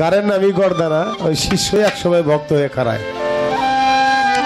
গানের নামই গর্দানা ওই শিষ্য এক সময় ভক্ত হয়ে খারায়।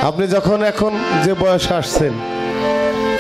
আপনি যখন এখন যে বয়সে আসছেন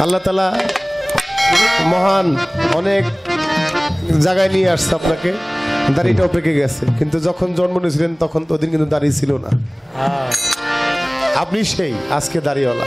আল্লাহ তালা মহান অনেক জায়গায় নিয়ে আসছে আপনাকে দাড়িটাও পেকে গেছে। কিন্তু যখন জন্ম নিয়েছিলেন তখন তো কিন্তু দাড়ি ছিল না। আপনি সেই আজকে দাড়িওয়ালা।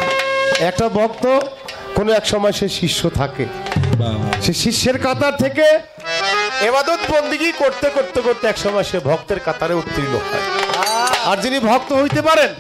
একটা ভক্ত কোনো এক সময় সে শিষ্য থাকে। সে শিষ্যের কাতার থেকে এবাদত বন্দিগি করতে করতে করতে এক সময় সে ভক্তের কাতারে উত্তীর্ণ হয়। আর যিনি ভক্ত হইতে পারেন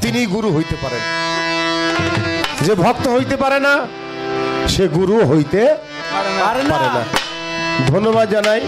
তিনি গুরু হইতে পারেন। যে ভক্ত হইতে পারে না সে গুরু হইতে পারে না। ধন্যবাদ জানাই।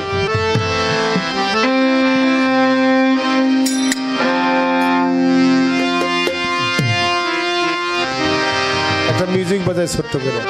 একটা মিউজিক বাজায় ছোট্ট করে।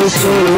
to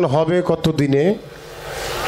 মিলন হবে কত দিনে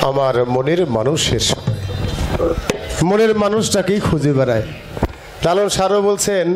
আমার মনের মানুষের সঙ্গে মনের মানুষটাকেই খুঁজে বেড়ায়। লালন সারও বলছেন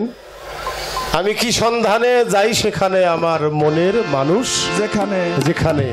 আমি কি সন্ধানে যাই সেখানে আমার মনের মানুষ? যেখানে। যেখানে।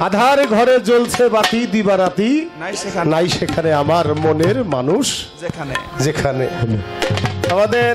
আধার ঘরে জ্বলছে বাতি দিবারাতি। নাই সেখানে। নাই সেখানে আমার মনের মানুষ। যেখানে। যেখানে। আমাদের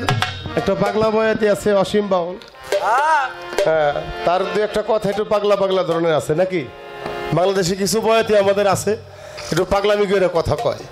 একটা পাগলা বয়াতি আছে অসীম বাউল। হ্যাঁ তার দু একটা কথা একটু পাগলা পাগলা ধরনের আছে নাকি? বাংলাদেশে কিছু বয়াতি আমাদের আছে, একটু পাগলামি করে কথা কয়।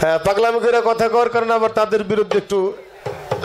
হ্যাঁ পাগলামি করে কথা কর কারণ আবার তাদের বিরুদ্ধে একটু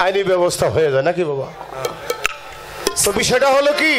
আইনি ব্যবস্থা হয়ে যায়, নাকি বাবা? তো বিষয়টা হলো কি,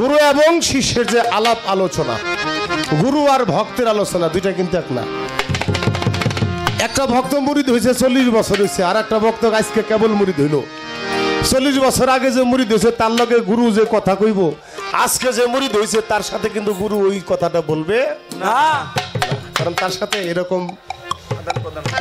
গুরু এবং শিষ্যের যে আলাপ আলোচনা, গুরু আর ভক্তের আলোচনা, দুইটা কিন্তু এক না। একটা ভক্ত মুড়িদ হয়েছে, চল্লিশ বছর হয়েছে, আর একটা ভক্ত আজকে কেবল মুড়িদ হইল। চল্লিশ বছর আগে যে মুড়িদ হয়েছে, তার লগে গুরু যে কথা কইব আজকে যে মুড়িদ হয়েছে তার সাথে কিন্তু গুরু ওই কথাটা বলবে। না। কারণ তার সাথে এরকম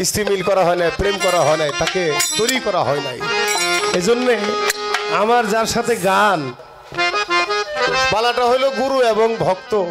স্ত্রীমিল করা হয় নাই প্রেম করা হয় নাই তাকে তৈরি করা হয় নাই। এই জন্যে আমার যার সাথে গান পালাটা হলো গুরু এবং ভক্ত।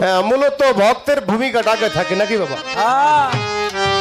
হ্যাঁ, মূলত ভক্তের ভূমিকাটা আগে থাকে নাকি বাবা? হ্যাঁ,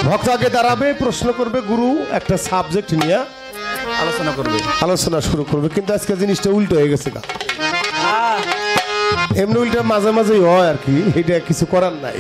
ভক্ত আগে দাঁড়াবে প্রশ্ন করবে গুরু একটা সাবজেক্ট নিয়ে আলোচনা করবে। আলোচনা শুরু করবে। কিন্তু আজকে জিনিসটা উল্টো হয়ে গেছে গা। এমনি উল্টা মাঝে মাঝেই হয় আর কি এটা কিছু করার নাই।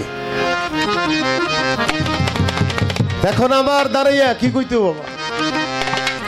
এখন আমার দাঁড়াইয়া কি কইতে বাবা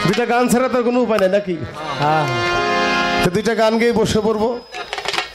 দুইটা গান ছাড়া তো কোনো উপায় নাই নাকি? তো দুইটা গান গেয়ে বসে পড়ব।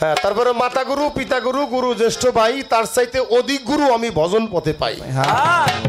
হ্যাঁ তারপরে মাতা গুরু পিতা গুরু গুরু জ্যেষ্ঠ ভাই তার চাইতে অধিক গুরু আমি ভজন পথে পাই।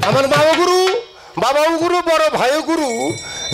আমার বাবা গুরু বাবাও গুরু বড় ভাইও গুরু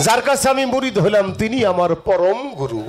যার কাছে আমি মুড়িদ হইলাম তিনি আমার পরম গুরু।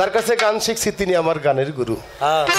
যার কাছে গান শিখছি তিনি আমার গানের গুরু।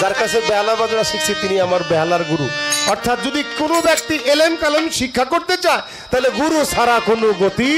যার কাছে বেহালা বাজনা শিখছি তিনি আমার বেহালার গুরু। অর্থাৎ যদি কোনো ব্যক্তি এলেম কালেম শিক্ষা করতে চায় তাহলে গুরু ছাড়া কোনো গতি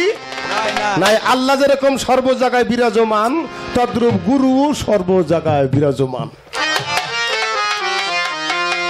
নাই। আল্লাহ যেরকম সর্ব জায়গায় বিরাজমান তদ্রূপ গুরু সর্ব জায়গায় বিরাজমান।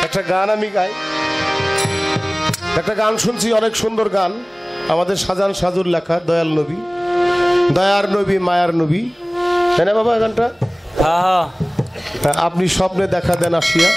একটা গান আমি গাই। একটা গান শুনছি অনেক সুন্দর গান। আমাদের সাজান সাজুর লেখা দয়াল নবী। দয়ার নবী মায়ার নবী। তাই না বাবা গানটা? হ্যাঁ, আপনি স্বপ্নে দেখা দেন আসিয়া।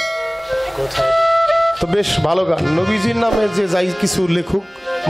তো বেশ ভালো গান। নবীজির নামে যে যাই কিছু লেখুক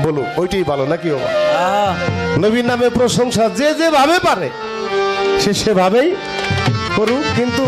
বলো ওইটাই ভালো নাকি বাবা? নবীর নামে প্রশংসা যে যেভাবে পারে সে সেভাবেই করুক। কিন্তু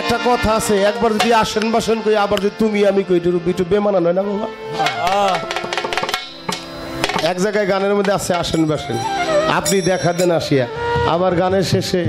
একটা কথা আছে একবার যদি আসেন বাসেন কই আবার যদি তুমি আমি কই একটু বেমানা নয় না বাবা? এক জায়গায় গানের মধ্যে আছে আসেন বাসেন। আপনি দেখা দেন আসিয়া। আবার গানের শেষে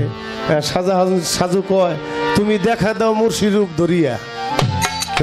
সাজা সাজু কয় তুমি দেখা দাও মুর্শি রূপ ধরিয়া।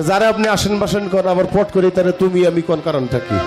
যারা আপনি আসেন বাসন কর আবার পট করি তাহলে তুমি আমি কোন কারণটা কি?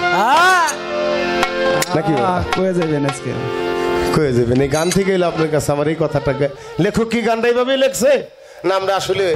নাকি? কয়ে যাবেন আজকে। কয়ে যাবেন। এই গান থেকে এলো আপনার কাছে আমার এই কথাটাকে। লেখক কি গানটা এইভাবেই লেখছে? না আমরা আসলে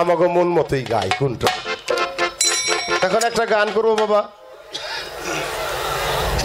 আমাকে মন মতোই গাই কোনটা? এখন একটা গান করব বাবা।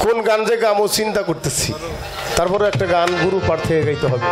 কোন গান যে গামো চিন্তা করতেছি। তারপরে একটা গান গুরু পাঠ থেকে গাইতে হবে।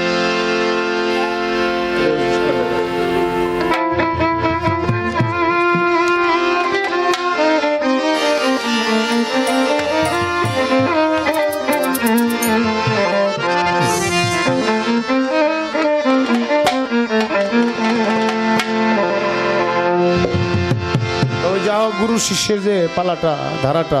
গুরু শিষ্যের যে পালাটা, ধারাটা,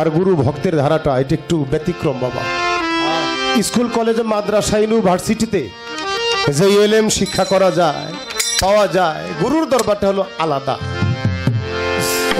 আর গুরু ভক্তের ধারাটা, এটা একটু ব্যতিক্রম বাবা। স্কুল, কলেজে মাদ্রাসা ইউনিভার্সিটিতে যে এলএম শিক্ষা করা যায়, পাওয়া যায়, গুরুর দরবারটা হলো আলাদা।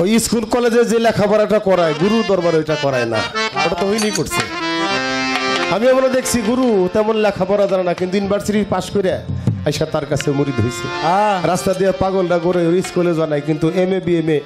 ওই স্কুল, কলেজে যে লেখাপড়াটা করায়, গুরুর দরবারে ওইটা করায় না। ওটা তো হইনি করছে। আমি আমরা দেখছি, গুরু তেমন লেখাপড়া জানে না, কিন্তু ইউনিভার্সিটি পাশ করে আইসা তার কাছে মুড়ি ধরেছে রাস্তা দিয়ে পাগলটা করে ওর স্কুলে জানায় কিন্তু M A B M A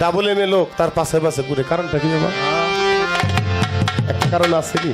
double M A লোক তার পাশে পাশে ঘুরে। কারণটা কি বাবা একটা কারণ আছে কি?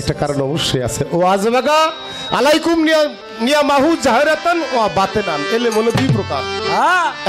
একটা কারণ অবশ্যই আছে। ও আজবাগা আলাইকুম নিয়া নিয়া মাহু জাহেরাতান ও বাতেনান। এলেম হলো দুই প্রকার।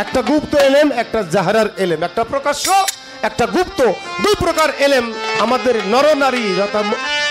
একটা গুপ্ত এলেম একটা জাহারার এলেম। একটা প্রকাশ্য একটা গুপ্ত। দুই প্রকার এলেম আমাদের নর নারী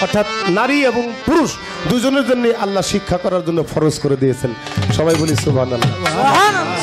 অর্থাৎ- নারী এবং পুরুষ দুজনের জন্য আল্লাহ শিক্ষা করার জন্য ফরজ করে দিয়েছেন। সবাই বলি সুবাহ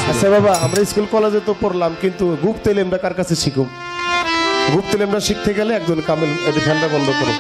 আচ্ছা বাবা আমরা স্কুল কলেজে তো পড়লাম কিন্তু গুপ্ত এলেমটা কার কাছে শিখুম? গুপ্ত এলেমটা শিখতে গেলে একজন কামেল এটা ফ্যানটা বন্ধ করো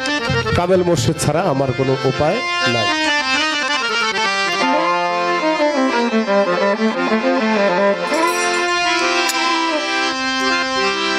কামেল মোর্শেদ ছাড়া আমার কোনো উপায় নাই।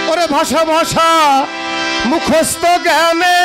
ওরে ভাষা ভাষা মুখস্থ জ্ঞানে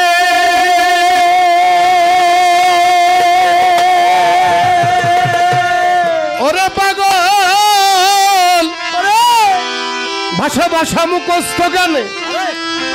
ভাষা ভাষা মুখস্থ জ্ঞানে,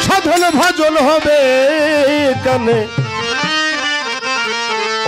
সাধন ভজন হবে কানে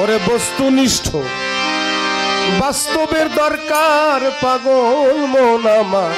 ওরে বস্তুনিষ্ঠ, বাস্তবের দরকার পাগল মন আমার।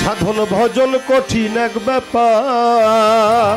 সাধন ভজন কঠিন এক ব্যাপার।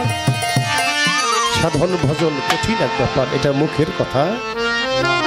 সাধন ভজন কঠিন এক ব্যাপার, এটা মুখের কথা।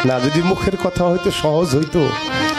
না, যদি মুখের কথা হয়তো সহজ হইতো,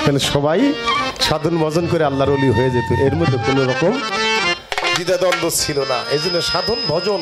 তাহলে সবাই সাধন ভজন করে আল্লাহর অলি হয়ে যেত। এর মধ্যে কোনো রকম দ্বিধাদ্বন্দ্ব ছিল না। এই জন্য সাধন ভজন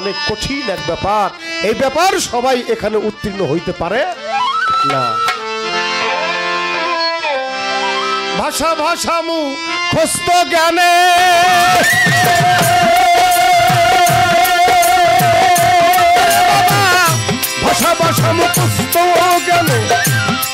অনেক কঠিন এক ব্যাপার। এই ব্যাপার সবাই এখানে উত্তীর্ণ হইতে পারে না। ভাষা ভাষা মু খস্ত জ্ঞানে। ভাষা ভাষা মু খস্ত জ্ঞানে।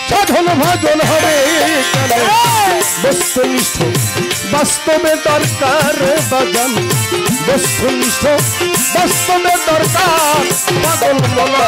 সাধন ভাজন হবে বস্তুনিষ্ঠ বাস্তবে দরকার বাজান বস্তুনিষ্ঠ বাস্তবে দরকার বাদল বলা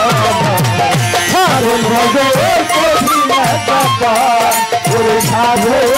সাধন ভাজন করি না বাবা ওরে সাধন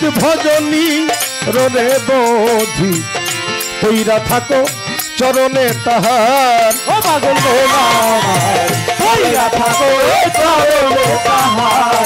মুর্শিদ ভজনী রে বোধি। তৈরা থাকো চরণে তাহার। ও পাগল থাকো চরণে তাহার।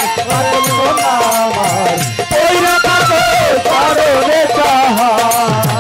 থাকো চরণে পাহাড়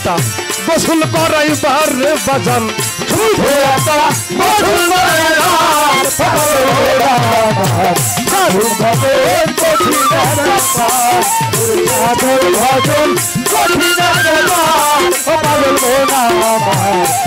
একটা গোসল করাইবার রে বাজান শুদ্ধ একটা গোসল করাইবার সাধুর ভজন কঠিন পাগল মোনা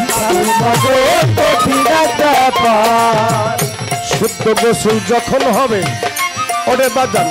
সাধুর ভজন কঠিন শুদ্ধ গোসল যখন হবে ওরে বাজান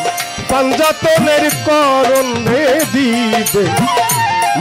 পাঞ্জাতনের করণ দিবে।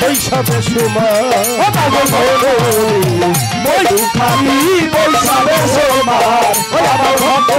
বৈশাখা সুমা। ও পাগল মোনা মধু খাবি বৈশা সোমার ও আমার ভক্ত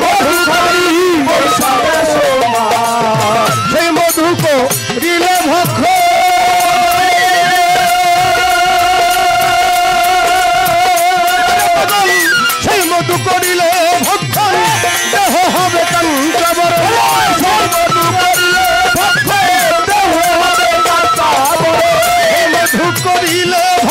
মধু খাবি বৈশা সোমার সেই মধু করিলে ভক্ষ সেই মধু করিলে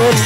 বরণ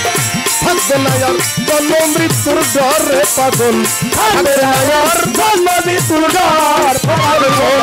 থাকবে না আর জন্ম মৃত্যুর ডরে পাগল। থাকবে না আর জন্ম মৃত্যুর ডর পাগল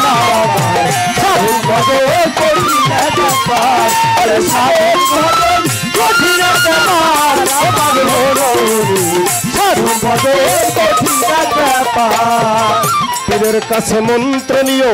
পীরের কাছে মন্ত্র নিও।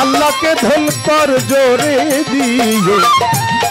আল্লাহকে ধন কর জোরে দিও।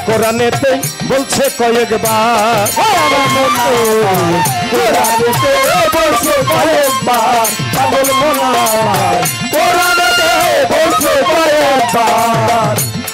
কোরআনেতে বলছে কয়েকবার।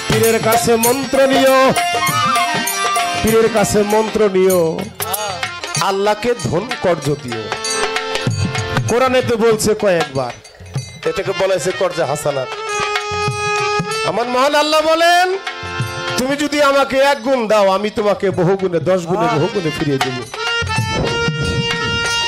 পীরের কাছে মন্ত্র নিও। পীরের কাছে মন্ত্র নিও। আল্লাহকে ধন কর্জ দিও। কোরআনেতে বলছে কয়েকবার। এটাকে বলেছে কর্জা হাসানাত। আমার মহান আল্লাহ বলেন তুমি যদি আমাকে এক গুণ দাও আমি তোমাকে বহু গুণে দশ গুণে বহু গুণে ফিরিয়ে দেব।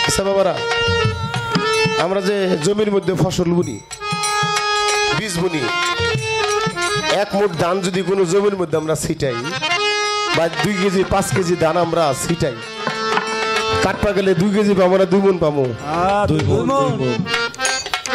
আচ্ছা বাবারা আমরা যে জমির মধ্যে ফসল বুনি বীজ বুনি এক মুঠ ধান যদি কোনো জমির মধ্যে আমরা ছিটাই বা দুই কেজি পাঁচ কেজি ধান আমরা ছিটাই কাটপা গেলে দুই কেজি পাবো না দুই মন পাবো?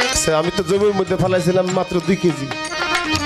আচ্ছা, আমি তো জমির মধ্যে ফেলাইছিলাম মাত্র দুই কেজি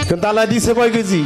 কিন্তু আল্লাহ দিছে কয় কেজি?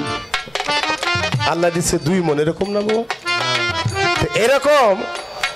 আল্লাহ দিচ্ছে দুই মন, এরকম না বাবা এরকম।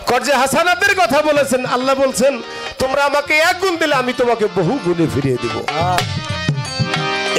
কর্জে হাসানাতের কথা বলেছেন, আল্লাহ বলছেন, তোমরা আমাকে এক গুণ দিলে, আমি তোমাকে বহু গুণে ফিরিয়ে দিব।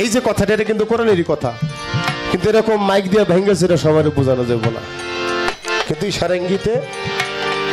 এই যে কথাটা, এটা কিন্তু কোরআনেরই কথা। কিন্তু এরকম মাইক দিয়ে ভেঙ্গে সেটা সবার বোঝানো যাবে না। কিন্তু ইশারা ইঙ্গিতে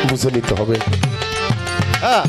বুঝে নিতে হবে। হ্যাঁ।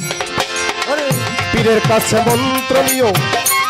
পীরের কাছে মন্ত্র নিও,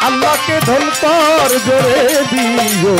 আল্লাহকে ধনকর জোরে দিও।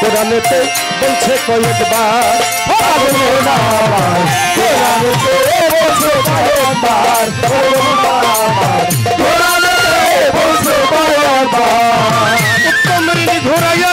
কোরআনেতে বলছে কয়েকবার পাগল না আমার, কোরআনেতে বলছে কয়েকবার, পাগল না আমার, কোরআনেতে বলছে কয়েকবার। উত্তম ঋণ ঘুরাইয়া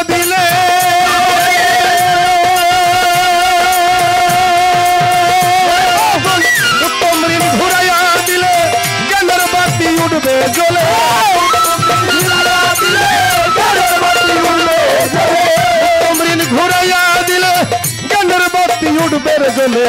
বাতি উঠবে রে জ্বলে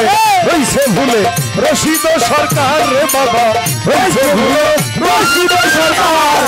হইছে ভুলে। রশিদ সরকার রে বাবা হইছে ভুলে। রশিদ সরকার।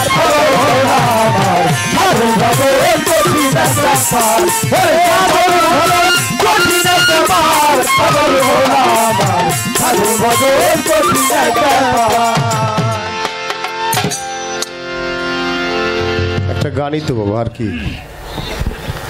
একটা গানই তো বাবা আর কি?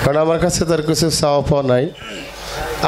কারণ আমার কাছে তার কিছু চাওয়া পাওয়া নাই।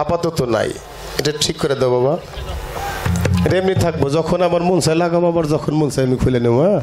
আপাতত নাই। এটা ঠিক করে দাও বাবা। এটা এমনি থাকব, যখন আমার মন চাই লাগাম আবার যখন মন চাই আমি খুলে নেব হ্যাঁ?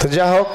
তো যা হোক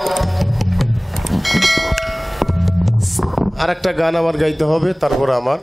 আর একটা গান আমার গাইতে হবে, তারপর আমার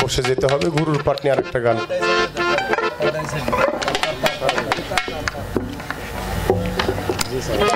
বসে যেতে হবে। গুরুর পাটনি আর একটা গান।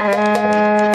Thank